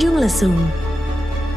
Tanjung Lesung.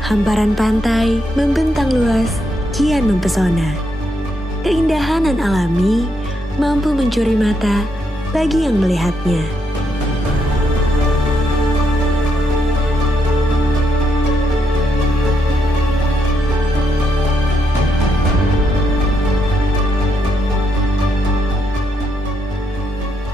Hamparan pantai membentang luas, kian mempesona. Keindahan dan alami mampu mencuri mata bagi yang melihatnya.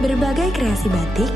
Berbagai kreasi batik,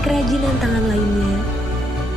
kerajinan tangan lainnya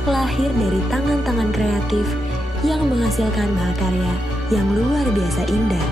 lahir dari tangan-tangan kreatif yang menghasilkan mahakarya yang luar biasa indah.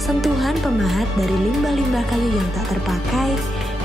Sentuhan pemahat dari limbah-limbah kayu yang tak terpakai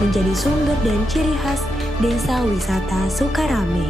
menjadi sumber dan ciri khas desa wisata Sukarame.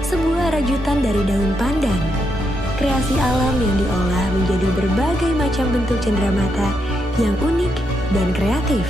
Sebuah rajutan dari daun pandan, kreasi alam yang diolah menjadi berbagai macam bentuk cenderamata yang unik dan kreatif.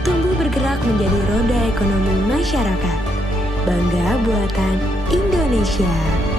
Tumbuh bergerak menjadi roda ekonomi masyarakat. Bangga buatan Indonesia.